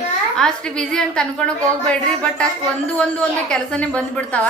ಅಷ್ಟು ಬ್ಯುಸಿ ಅಂತ ಅನ್ಕೊಳಕ್ಕೆ ಹೋಗ್ಬೇಡ್ರಿ ಬಟ್ ಅಷ್ಟು ಒಂದು ಒಂದು ಒಂದು ಕೆಲಸನೇ ಬಂದ್ಬಿಡ್ತಾವ.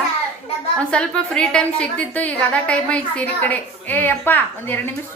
ಒಂದು ಸ್ವಲ್ಪ ಫ್ರೀ ಟೈಮ್ ಸಿಗ್ತಿತ್ತು, ಈಗ ಅದ ಟೈಮ್ ಈಗ ಸೀರೆ ಕಡೆ. ಏ, ಅಪ್ಪ, ಒಂದು ಎರಡು ನಿಮಿಷ.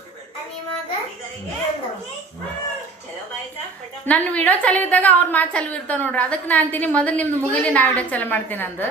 ನನ್ನ ವಿಡಿಯೋ ಚಲಿದಾಗ ಇದ್ದಾಗ ಅವ್ರ ಮಾತು ಚಾಲು ಇರ್ತಾವ ನೋಡ್ರಿ. ಅದಕ್ಕೆ ನಾ ಅಂತೀನಿ, ಮೊದಲು ನಿಮ್ದು ಮುಗಿಲಿ, ನಾ ವಿಡಿಯೋ ಚಲ ಮಾಡ್ತೀನಿ ಅಂದು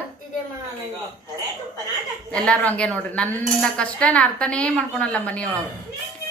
ಎಲ್ಲರೂ ಹಂಗೆ ನೋಡ್ರಿ. ನನ್ನ ಕಷ್ಟ ನಾ ಅರ್ಥನೇ ಮಾಡ್ಕೊಳಲ್ಲ ಮನೆಯೊಳಗೆ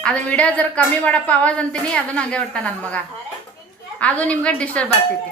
ಅದು ವಿಡಿಯೋ ಜರ ಕಮ್ಮಿ ಮಾಡಪ್ಪ ಆವಾಜ್ ಅಂತೀನಿ, ಅದನ್ನು ಹಂಗೆ ಬಿಡ್ತಾನೆ ನನ್ನ ಮಗ. ಅದು ನಿಮ್ಗೆ ಡಿಸ್ಟರ್ಬ್ ಆಗ್ತೈತಿ.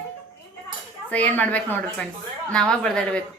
ಸೊ ಏನು ಮಾಡ್ಬೇಕು ನೋಡ್ರಿ ಫ್ರೆಂಡ್ಸ್ ನಾವ ಬೆಳೆದಿಡ್ಬೇಕು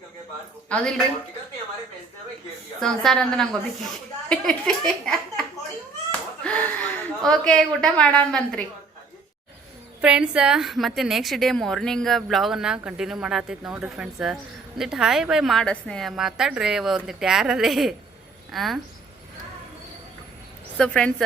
ಹೌದಿಲ್ರಿ? ಸಂಸಾರ ಅಂದ್ರೆ ನಂಗೆ ಒಬ್ಬಕ್ಕೆ ಓಕೆ, ಊಟ ಮಾಡೋಣ ಬಂತ್ರಿ ಫ್ರೆಂಡ್ಸ್ ಮತ್ತೆ ನೆಕ್ಸ್ಟ್ ಡೇ ಮಾರ್ನಿಂಗ್ ಬ್ಲಾಗನ್ನು ಕಂಟಿನ್ಯೂ ಮಾಡತ್ತೈತೆ ನೋಡ್ರಿ ಫ್ರೆಂಡ್ಸ್ ಒಂದಿಟ್ಟು ಹಾಯ್ ಬಾಯ್ ಮಾಡ ಸ್ನೇಹ, ಮಾತಾಡ್ರಿ ಒಂದಿಟ್ಟು ಯಾರೇ ಹಾಂ ಸೊ ಫ್ರೆಂಡ್ಸ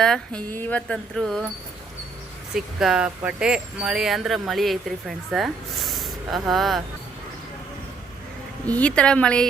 ಇವತ್ತಂತರೂ ಸಿಕ್ಕಾಪಟ್ಟೆ ಮಳೆ ಅಂದ್ರೆ ಮಳೆ ಐತ್ರಿ ಫ್ರೆಂಡ್ಸ ಆಹಾ. ಈ ಥರ ಮಳೆ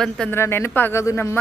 ಬಂತಂದ್ರೆ ನೆನಪಾಗೋದು ನಮ್ಮ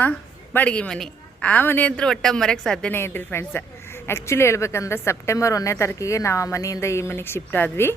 ಬಾಡಿಗೆ ಮನೆ. ಆ ಮನೆ ಅಂತೂ ಒಟ್ಟ ಮರೆಯಕ್ಕೆ ಸಾಧ್ಯನೇ ಇದ್ರಿ ಫ್ರೆಂಡ್ಸ್ ಆ್ಯಕ್ಚುಲಿ ಹೇಳ್ಬೇಕಂದ್ರೆ ಸೆಪ್ಟೆಂಬರ್ ಒಂದನೇ ತಾರೀಕಿಗೆ ನಾವು ಆ ಮನೆಯಿಂದ ಈ ಮನೆಗೆ ಶಿಫ್ಟ್ ಆದ್ವಿ.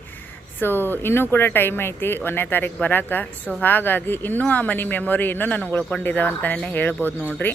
ಸೊ ಇನ್ನೂ ಕೂಡ ಟೈಮ್ ಐತಿ ಒಂದನೇ ತಾರೀಕು ಬರೋಕೆ. ಸೊ ಹಾಗಾಗಿ ಇನ್ನೂ ಆ ಮನೆ ಮೆಮೊರಿ ಇನ್ನೂ ನನಗೆ ಉಳ್ಕೊಂಡಿದ್ದಾವೆ ಅಂತಲೇ ಹೇಳ್ಬೋದು ನೋಡ್ರಿ.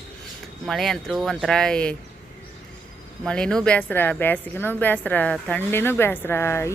ಮಳೆ ಅಂತೂ ಒಂಥರ ಮಳೆನೂ ಬೇಸರ ಬೇಸಿಗೆನೂ ಬೇಸರ ಥಂಡಿನೂ ಬೇಸರ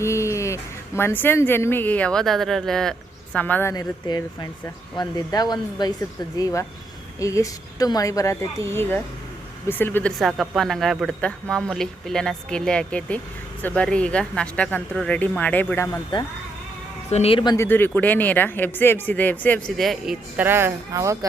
ಈ ಮನುಷ್ಯನ ಜನ್ಮಿಗೆ ಯಾವುದಾದ್ರಲ್ಲಿ ಸಮಾಧಾನ ಇರುತ್ತೆ ಹೇಳಿ ಫ್ರೆಂಡ್ಸ್ ಒಂದಿದ್ದ ಒಂದು ಬಯಸುತ್ತೆ ಜೀವ. ಈಗ ಎಷ್ಟು ಮಳೆ ಬರತೈತಿ, ಈಗ ಬಿಸಿಲು ಬಿದ್ರೆ ಸಾಕಪ್ಪ, ನಂಗೆ ಆಗ್ಬಿಡುತ್ತೆ. ಮಾಮೂಲಿ ಪಿಲ್ಲೆನ ಸ್ಕಿಲ್ಲೇ ಹಾಕೈತಿ. ಸೊ ಬರ್ರಿ, ಈಗ ನಾಷ್ಟಕ್ಕಂತರೂ ರೆಡಿ ಮಾಡೇ ಬಿಡಮಂತ. ಸೊ ನೀರು ಬಂದಿದ್ದು ರೀ, ಕುಡಿಯೋ ನೀರ. ಎಬ್ಸಿ, ಎಬ್ಸಿದೆ ಎಬ್ಸಿ, ಎಬ್ಸಿದೆ. ಈ ಥರ ಆವಾಗ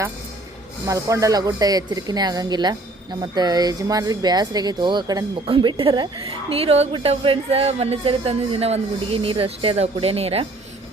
ಮಲ್ಕೊಂಡಲ್ಲ ಗುಟ್ಟ ಎಚ್ಚರಿಕೆನೇ ಆಗಂಗಿಲ್ಲ. ಮತ್ತು ಯಜಮಾನ್ರಿಗೆ ಬೇಸರಾಗೈತೆ ಹೋಗೋ ಕಡೆ ಅಂತ ಮುಕ್ಕೊಂಡ್ಬಿಟ್ಟಾರ ನೀರು ಹೋಗ್ಬಿಟ್ಟ ಫ್ರೆಂಡ್ಸ ಮೊನ್ನೆ ಸರಿ ತಂದು ದಿನ ಒಂದು ಗುಡಿಗೆ ನೀರು ಅಷ್ಟೇ ಅದಾವೆ, ಕುಡಿಯೋ ನೀರ.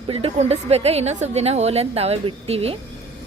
ಫಿಲ್ಟ್ರ್ ಕುಂಡಿಸ್ಬೇಕಾ? ಇನ್ನೊಂದು ಸ್ವಲ್ಪ ದಿನ ಹೋಲೆ ಅಂತ ನಾವೇ ಬಿಡ್ತೀವಿ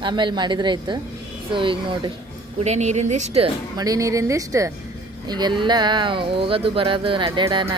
ಆಮೇಲೆ ಮಾಡಿದ್ರೆ ಆಯ್ತು. ಸೊ ಈಗ ನೋಡಿರಿ ಕುಡಿಯೋ ನೀರಿಂದ ಇಷ್ಟು, ಮಳೆ ನೀರಿಂದ ಇಷ್ಟು, ಈಗೆಲ್ಲ ಹೋಗೋದು ಬರೋದು ಅಡ್ಡಾಡನ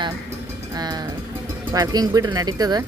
ಪಾರ್ಕಿಂಗ್ ಬಿಡ್ರಿ ನಡೀತದೆ.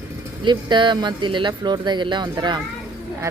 ಲಿಫ್ಟ್ ಮತ್ತು ಇಲ್ಲೆಲ್ಲ ಫ್ಲೋರ್ದಾಗೆಲ್ಲ ಒಂಥರ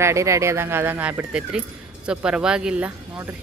ರಾಡಿ ರಾಡಿ ಆದಂಗೆ ಆದಂಗೆ ಆಗ್ಬಿಡ್ತೈತ್ರಿ. ಸೊ ಪರವಾಗಿಲ್ಲ, ನೋಡಿರಿ.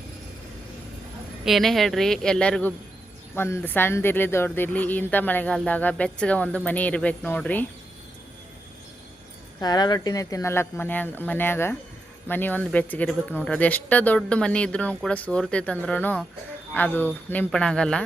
ಏನೇ ಹೇಳ್ರಿ, ಎಲ್ಲರಿಗೂ ಒಂದು ಸಣ್ಣದಿರಲಿ, ದೊಡ್ಡದಿರಲಿ, ಇಂಥ ಮಳೆಗಾಲದಾಗ ಬೆಚ್ಚಗೆ ಒಂದು ಮನೆ ಇರ್ಬೇಕು ನೋಡ್ರಿ. ಖಾರ ರೊಟ್ಟಿನೇ ತಿನ್ನಲಕ್ಕ ಮನ್ಯಾಗ ಮನ್ಯಾಗ. ಮನೆ ಒಂದು ಬೆಚ್ಚಗಿರ್ಬೇಕು ನೋಡ್ರಿ. ಅದು ಎಷ್ಟು ದೊಡ್ಡ ಮನೆ ಇದ್ರೂ ಕೂಡ ಸೋರ್ತೈತೆ ಅಂದ್ರೂ ಅದು ನಿಂಪಣಾಗಲ್ಲ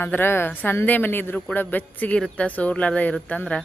ಆದ್ರೆ ಸಂದೆ ಮನೆ ಇದ್ರೂ ಕೂಡ ಬೆಚ್ಚಗಿರುತ್ತೆ, ಸೋರ್ಲಾರ್ದ ಇರುತ್ತಂದ್ರೆ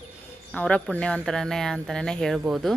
ಅವರ ಪುಣ್ಯವಂತರನೇ ಅಂತಲೇ ಹೇಳ್ಬೋದು.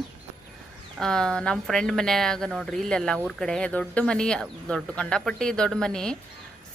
ನಮ್ಮ ಫ್ರೆಂಡ್ ಮನೆಯಾಗ ನೋಡ್ರಿ, ಇಲ್ಲೆಲ್ಲ ಊರ ಕಡೆ ದೊಡ್ಡ ಮನೆ, ದೊಡ್ಡ ಕಂಡಾಪಟ್ಟಿ, ದೊಡ್ಡ ಮನೆ.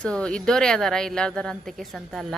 ಸೊ ಇದ್ದೋರೇ ಅದಾರ, ಇಲ್ಲಾರ್ದಾರ ಅಂತ ಕೇಸ್ ಅಂತ ಅಲ್ಲ.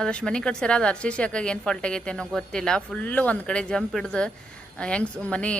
ಅದಷ್ಟು ಮನೆ ಕಟ್ಸ್ಯಾರ ಅದು ಅರ್ಶಿಶಿ ಹಾಕಾಗ ಏನು ಫಾಲ್ಟ್ ಆಗೈತೆ ಅನ್ನೋ ಗೊತ್ತಿಲ್ಲ. ಫುಲ್ಲು ಒಂದು ಕಡೆ ಜಂಪ್ ಹಿಡ್ದು ಹೆಂಗೆ ಮನೆ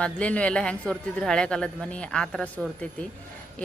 ಮೊದ್ಲೇನು ಎಲ್ಲ ಹೆಂಗೆ ಸೋರ್ತಿದ್ರು ಹಳೆ ಕಾಲದ ಮನೆ ಆ ಥರ ಸೋರ್ತೈತಿ.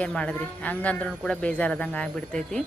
ಏನು ಮಾಡಿದ್ರಿ? ಹಂಗಂದ್ರೂ ಕೂಡ ಬೇಜಾರದಂಗೆ ಆಗಿಬಿಡ್ತೈತಿ.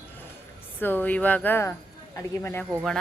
ಸೊ ಇವಾಗ ಅಡುಗೆ ಮನೆಗೆ ಹೋಗೋಣ.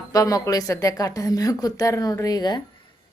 ಅಪ್ಪ ಮಕ್ಕಳು ಸದ್ಯ ಕಾಟದ ಮೇಲೆ ಕೂತಾರ ನೋಡ್ರಿ ಈಗ.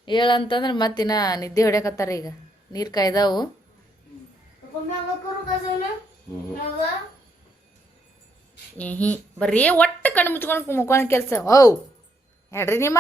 ಹೇಳಂತಂದ್ರೆ ಮತ್ತಿನ ನಿದ್ದೆ ಹೊಡ್ಯಾಕತ್ತಾರ ಈಗ. ನೀರು ಕಾಯ್ದಾವು. ಹಿ ಬರೀ ಒಟ್ಟು ಕಣ್ಣು ಮುಚ್ಕೊಂಡು ಮುಖ ಕೆಲಸ. ಹೌ ಹೇಳ್ರಿ ನಿಮ್ಮ.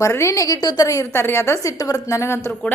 ಬರೀ ನೆಗೆಟಿವ್ ಥರ ಇರ್ತಾರೆ ರೀ ಅದ ಸಿಟ್ಟು ಬರುತ್ತೆ ನನಗಂತೂ ಕೂಡ.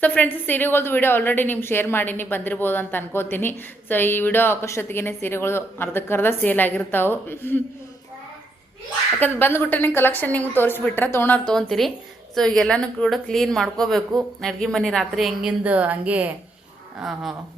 ಸೊ ಫ್ರೆಂಡ್ಸ್ ಸೀರೆಗಳ್ದು ವಿಡಿಯೋ ಆಲ್ರೆಡಿ ನಿಮ್ಗೆ ಶೇರ್ ಮಾಡೀನಿ, ಬಂದಿರ್ಬೋದು ಅಂತ ಅನ್ಕೋತೀನಿ. ಸೊ ಈ ವಿಡಿಯೋ ಆಕೋಷ್ಟೊತ್ತಿಗೆ ಸೀರೆಗಳು ಅರ್ಧಕ್ಕರ್ಧ ಸೇಲ್ ಆಗಿರ್ತಾವೆ. ಯಾಕಂದ್ರೆ ಬಂದ್ಬಿಟ್ರೆ ಕಲೆಕ್ಷನ್ ನಿಮ್ಗೆ ತೋರಿಸ್ಬಿಟ್ರೆ ತೊಗೊಳೋರು ತೊಗೊಂತೀರಿ ಸೊ ಈಗೆಲ್ಲನೂ ಕೂಡ ಕ್ಲೀನ್ ಮಾಡ್ಕೋಬೇಕು. ಅಡ್ಗೆ ಮನೆ ರಾತ್ರಿ ಹೆಂಗಿಂದು ಹಂಗೆ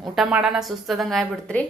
ಊಟ ಮಾಡೋಣ ಸುಸ್ತದಂಗೆ ಆಗ್ಬಿಡ್ತೀರಿ.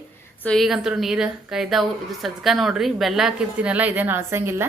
ಸೊ ಈಗಂತೂ ನೀರು ಕಾಯ್ದಾವು ಇದು ಸಜ್ಕ ನೋಡ್ರಿ, ಬೆಲ್ಲ ಹಾಕಿರ್ತೀನಲ್ಲ, ಇದೇನು ಅಳಸಂಗಿಲ್ಲ.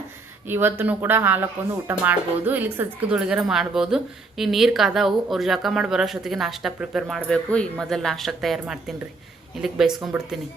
ಇವತ್ತೂ ಕೂಡ ಹಾಲಕ್ಕೊಂದು ಊಟ ಮಾಡ್ಬೋದು, ಇಲ್ಲಿಗೆ ಸಜ್ಕದೊಳಗಾರ ಮಾಡ್ಬೋದು. ಈ ನೀರು ಕಾದಾವು ಅವ್ರು ಜಳಕ ಮಾಡಿ ಬರೋಷ್ಟೊತ್ತಿಗೆ ನಾಷ್ಟ ಪ್ರಿಪೇರ್ ಮಾಡಬೇಕು. ಈಗ ಮೊದಲು ನಾಷ್ಟಕ್ಕೆ ತಯಾರು ಮಾಡ್ತೀನಿ ರೀ. ಇಲ್ಲಿಗೆ ಬೇಯಿಸ್ಕೊಂಡ್ಬಿಡ್ತೀನಿ.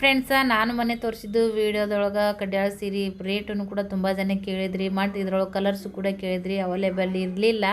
ಫ್ರೆಂಡ್ಸ ನಾನು ಮೊನ್ನೆ ತೋರಿಸಿದ್ದು ವೀಡಿಯೋದೊಳಗೆ ಕಡ್ಯಾಳ ಸೀರೆ ರೇಟನ್ನು ಕೂಡ ತುಂಬ ಜನ ಕೇಳಿದ್ರಿ. ಮತ್ತು ಇದ್ರೊಳಗೆ ಕಲರ್ಸು ಕೂಡ ಕೇಳಿದ್ರಿ. ಅವೈಲೇಬಲ್ ಇರಲಿಲ್ಲ.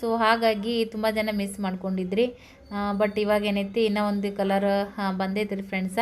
ಸೊ ಹಾಗಾಗಿ ತುಂಬ ಜನ ಮಿಸ್ ಮಾಡ್ಕೊಂಡಿದ್ರಿ. ಬಟ್ ಇವಾಗ ಏನೈತಿ, ಇನ್ನೂ ಒಂದು ಕಲರ್ ಬಂದೈತೆ ರೀ ಫ್ರೆಂಡ್ಸ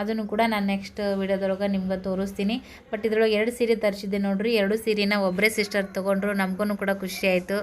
ಅದನ್ನು ಕೂಡ ನಾನು ನೆಕ್ಸ್ಟ್ ವೀಡಿಯೋದೊಳಗೆ ನಿಮ್ಗೆ ತೋರಿಸ್ತೀನಿ. ಬಟ್ ಇದ್ರೊಳಗೆ ಎರಡು ಸೀರೆ ತರಿಸಿದ್ದೆ ನೋಡಿರಿ, ಎರಡು ಸೀರೆನ ಒಬ್ಬರೇ ಸಿಸ್ಟರ್ ತೊಗೊಂಡ್ರು ನಮಗೂ ಕೂಡ ಖುಷಿ ಆಯಿತು.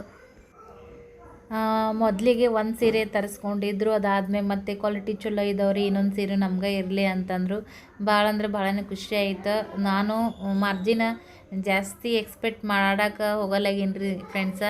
ಮೊದಲಿಗೆ ಒಂದು ಸೀರೆ ತರಿಸ್ಕೊಂಡಿದ್ರು ಅದಾದ್ಮೇಲೆ ಮತ್ತೆ ಕ್ವಾಲಿಟಿ ಚಲೋ ಇದಾವ್ರಿ ಇನ್ನೊಂದು ಸೀರೆ ನಮ್ಗೆ ಇರಲಿ ಅಂತಂದರು. ಭಾಳ ಅಂದ್ರೆ ಭಾಳನೇ ಖುಷಿ ಆಯ್ತು. ನಾನು, ಮಾರ್ಜಿನ ಜಾಸ್ತಿ ಎಕ್ಸ್ಪೆಕ್ಟ್ ಮಾಡಕ್ಕೆ ಹೋಗಲ್ಲಾಗೇನ್ರಿ ಫ್ರೆಂಡ್ಸ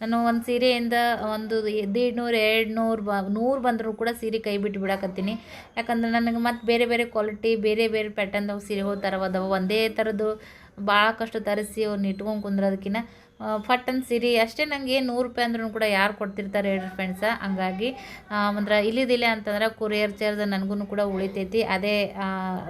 ನಾನು ಒಂದು ಸೀರೆಯಿಂದ ಒಂದು ದೇಡ್ ನೂರು ಎರಡು ನೂರು ಬ, ನೂರು ಬಂದರೂ ಕೂಡ ಸೀರೆ ಕೈ ಬಿಟ್ಟು ಬಿಡಕತ್ತೀನಿ. ಯಾಕಂದ್ರೆ ನನಗೆ ಮತ್ತು ಬೇರೆ ಬೇರೆ ಕ್ವಾಲಿಟಿ ಬೇರೆ ಬೇರೆ ಪ್ಯಾಟರ್ನ್ದಾಗ ಸೀರೆಗಳು ಥರ ಅದಾವ ಒಂದೇ ಥರದ್ದು ಭಾಳ ಕಷ್ಟ ತರಿಸಿ ಅವ್ರನ್ನ ಇಟ್ಕೊಂಡು ಕುಂದ್ರೋದಕ್ಕಿಂತ ಫಟ್ ಅಂತ ಸಿರಿ, ಅಷ್ಟೇ ನನಗೆ ನೂರು ರೂಪಾಯಿ ಅಂದ್ರೂ ಕೂಡ ಯಾರು ಕೊಡ್ತಿರ್ತಾರೆ ಹೇಳಿ ಫ್ರೆಂಡ್ಸ ಹಂಗಾಗಿ ಅಂದ್ರೆ ಇಲ್ಲಿದಿಲ್ಲ ಅಂತಂದ್ರೆ ಕುರಿಯರ್ ಚಾರ್ಜ್ ನನಗೂ ಕೂಡ ಉಳಿತೈತಿ. ಅದೇ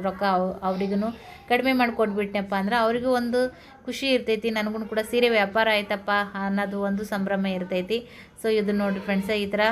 ರೊಕ್ಕ ಅವ್ರಿಗೂ ಕಡಿಮೆ ಮಾಡಿ ಅಂದ್ರೆ ಅವ್ರಿಗೂ ಒಂದು ಖುಷಿ ಇರ್ತೈತಿ. ನನಗೂ ಕೂಡ ಸೀರೆ ವ್ಯಾಪಾರ ಆಯ್ತಪ್ಪ ಅನ್ನೋದು ಒಂದು ಸಂಭ್ರಮ ಇರ್ತೈತಿ. ಸೊ ಇದು ನೋಡಿರಿ ಫ್ರೆಂಡ್ಸ ಈ ಥರ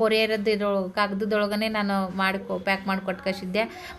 ಕೊರಿಯರದ್ದು ಇದ್ರೊಳಗೆ ಕಾಗದದೊಳಗನೆ ನಾನು ಮಾಡಿಕೊ, ಪ್ಯಾಕ್ ಮಾಡಿ ಕೊಟ್ಟು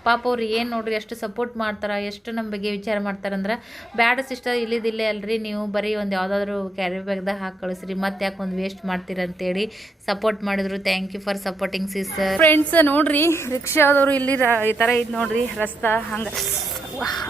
ಪಾಪ ಅವ್ರು ಏನು ನೋಡ್ರಿ ಎಷ್ಟು ಸಪೋರ್ಟ್ ಮಾಡ್ತಾರೆ, ಎಷ್ಟು ನಮ್ಮ ಬಗ್ಗೆ ವಿಚಾರ ಮಾಡ್ತಾರಂದ್ರೆ ಬ್ಯಾಡ ಸಿಸ್ಟರ್ ಇಲ್ಲಿದಿಲ್ಲೇ ಅಲ್ರಿ, ನೀವು ಬರೀ ಒಂದು ಯಾವುದಾದ್ರೂ ಕ್ಯಾರಿ ಬ್ಯಾಗ್ದಾಗ ಹಾಕಿ ಕಳಿಸ್ರಿ, ಮತ್ತೆ ಯಾಕೆ ಒಂದು ವೇಸ್ಟ್ ಮಾಡ್ತೀರಂತೇಳಿ ಸಪೋರ್ಟ್ ಮಾಡಿದ್ರು. Thank you for supporting sister friends ನೋಡ್ರಿ ರಿಕ್ಷಾದವರು ಇಲ್ಲಿ ಈ ಥರ ಇದು ನೋಡ್ರಿ, ರಸ್ತಾ, ಹಂಗೆ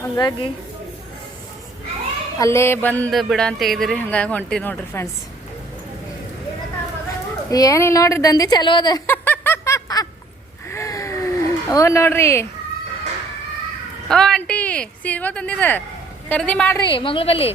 ಹಂಗಾಗಿ ಅಲ್ಲೇ ಬಂದು ಬಿಡ ಅಂತ ಹೇಳಿದ್ರಿ, ಹಂಗಾಗಿ ಹೊಂಟಿ ನೋಡ್ರಿ ಫ್ರೆಂಡ್ಸ್ ಏನಿಲ್ಲ ನೋಡ್ರಿ ದಂದಿ ಚಲೋ ಅದ. ಓ ನೋಡ್ರಿ. ಓ, ಆಂಟಿ ಸೀರೆಗಳು ತಂದಿದ. ಖರೀದಿ ಮಾಡ್ರಿ ಮಗಳ ಬಲ್ಲಿ.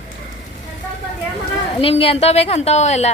ನಿಮ್ಗೆ ಎಂತ ಬೇಕು ಅಂತಾವ ಎಲ್ಲ.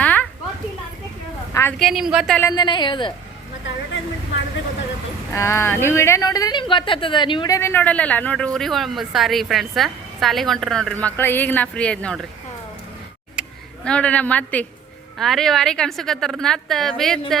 ಹಾ? ಅದಕ್ಕೆ ನಿಮ್ಗೆ ಗೊತ್ತಲ್ಲ ಅಂದೇನೆ ಹೇಳ್ದು. ನೀವು ವಿಡಿಯೋ ನೋಡಿದ್ರೆ ನಿಮ್ಗೆ ಗೊತ್ತಾಗ್ತದ. ನೀವು ವಿಡಿಯೋನೇ ನೋಡಲ್ಲಲ್ಲ. ನೋಡ್ರಿ ಊರಿಗೆ ಸಾರಿ ಫ್ರೆಂಡ್ಸ್ ಸಾಲಿಗೆ ಹೊಂಟ್ರ ನೋಡ್ರಿ ಮಕ್ಳು. ಈಗ ನಾ ಫ್ರೀ ಆಯ್ತು ನೋಡ್ರಿ. ನೋಡ್ರಿ ನಮ್ಮ ಮತ್ತಿ. ಆರಿ ವಾರಿ ಕಣ್ಸಕತ್ತಾರ ನತ್ ಬೀತ್.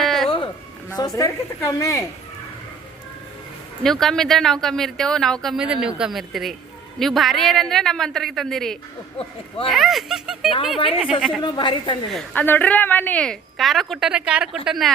ಕಮ್ಮಿ. ನೀವು ಕಮ್ಮಿ ಇದ್ರೆ ನಾವು ಕಮ್ಮಿ ಇರ್ತೇವೆ ನಾವು ಕಮ್ಮಿ ಇದ್ರೆ ನೀವು ಕಮ್ಮಿ ಇರ್ತೀರಿ. ನೀವು ಭಾರಿ ಏನಂದ್ರೆ ನಮ್ಮ ಅಂತರಿಗೆ ತಂದಿರಿ. ಅದ್ ನೋಡ್ರಲ್ಲ ಮನಿ ಖಾರ ಕುಟ್ಟನ ಖಾರ ಕುಟ್ಟನ.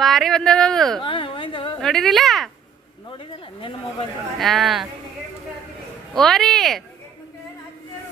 ವಾರಿ ಬಂದದದು ನೋಡಿರಿಲ್ಲ? ಹಾ. ಓರಿ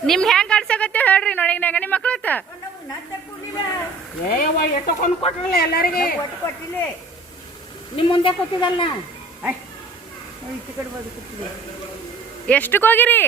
ನಿಮ್ಗೆ ಹೆಂಗ್ ಕಾಡ್ಸಕತ್ತೆ ಹೇಳ್ರಿ ನೋಡಿ ನಂಗ ನಿಮ್ಮ ಮಕ್ಳತ್ತ? ಎಷ್ಟೊಂದು ಎಲ್ಲರಿಗೆ. ಕೊಟ್ಟಿಲ್ಲ. ನಿಮ್ಮ ಮುಂದೆ ಕೊಟ್ಟಿದಲ್ಲ ಎಷ್ಟಕ್ಕೆ ಹೋಗಿರಿ?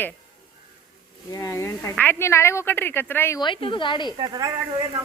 ಆಯ್ತು? ನೀನು ನಾಳೆಗೆ ಹೋಗಟ್ರಿ ಕತ್ರ ಈಗ ಹೋಯ್ತು ಗಾಡಿ.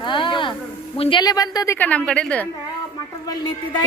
ಹಾ. ಮುಂಜಾನೆ ಬಂದದ ಈಗ ನಮ್ಮ ಕಡೆದು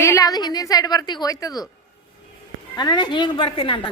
ಇಲ್ಲ ಅದು ಹಿಂದಿನ ಸೈಡ್ ಬರ್ತೀಗ ಹೋಯ್ತದು. ಅಣ್ಣ ಹಿಂಗೆ ಬರ್ತೀನಿ ಅಂತ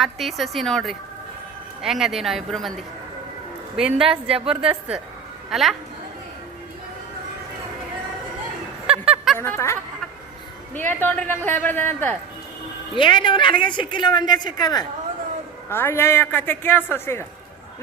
ಆತಿ ಸಸಿ ನೋಡ್ರಿ. ಹೆಂಗದೀವಿ ನಾವು ಇಬ್ರು ಮಂದಿ? ಬಿಂದಾಸ್ ಜಬರ್ದಸ್ತ್ ಅಲ್ಲ ನೀವೇ ತೊಗೊಂಡ್ರಿ ನಮ್ಗೆ ಹೇಳ್ಬೇಡ್ದೇನಂತ ಏನು ನನಗೆ ಸಿಕ್ಕಿಲ್ಲ ಒಂದೇ ಸಿಕ್ಕದ. ಅಯ್ಯಯ್ಯ ಕತೆ ಕೇಳ ಸೊಸಿಗ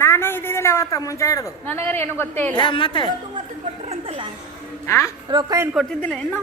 ನಾನೇ ಇದ್ದಿದ್ದಿಲ್ಲ ಅವತ್ತ ಮುಂಚೆ ಹಿಡ್ದು. ನನಗರ ಏನು ಗೊತ್ತೇ ಇಲ್ಲ. ಮತ್ತೆ? ಆ? ರೊಕ್ಕ ಏನು ಕೊಟ್ಟಿದ್ದಿಲ್ಲ ಇನ್ನು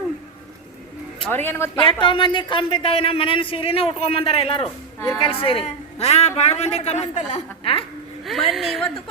ಅವ್ರಿಗೇನು ಗೊತ್ತಿಲ್ಲ ಎಷ್ಟೋ ಮಂದಿ ಕಮ್ಮಿ ಬಿದ್ದಾವೆ ನಮ್ಮ ಮನೇನ ಸೀರೆನೇ ಉಟ್ಕೊಂಬಂದಾರ ಎಲ್ಲರೂ. ಇರ್ಕಲ್ ಸೀರೆ. ಹಾ ಬಾಳ ಮಂದಿ?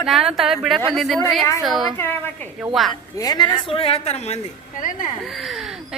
ನಾನು ತಲೆ ಬಿಡಕ್ ಬಂದಿದ್ದೀನಿ ಸೊ ಯವ್ವ. ಏನಾರ ಸುಳ್ಳು ಹೇಳ್ತಾರ ಮಂದಿ?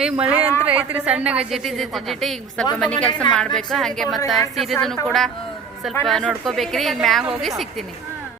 ಈ ಮಳೆ ಅಂತ ಐತ್ರಿ ಸಣ್ಣಗ ಜಿಟಿ ಜಿಟಿ ಜಿಟಿ ಈಗ ಸ್ವಲ್ಪ ಮನೆ ಕೆಲಸ ಮಾಡ್ಬೇಕು ಹಂಗೆ ಮತ್ತ ಸೀರೀಸನ್ನು ಕೂಡ ಸ್ವಲ್ಪ ನೋಡ್ಕೋಬೇಕ್ರಿ ಈಗ ಮ್ಯಾಗ ಹೋಗಿ ಸಿಗ್ತೀನಿ.